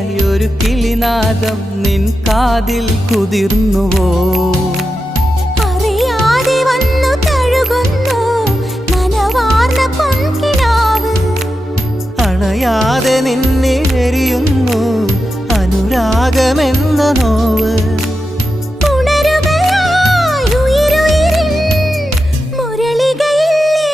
ഒരു കിളിനാദം നിൻ കാതിൽ കുതിർന്നുവോ? അറിയാതെ വന്നു തഴുകുന്നു നനവാർന്ന പൊൻകിനാവ്. അണയാതെ നിന്നെ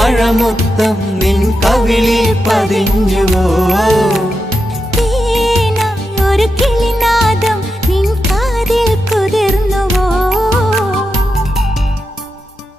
മഴമുത്തം നിൻ കവിളിൽ പതിഞ്ഞുവോ?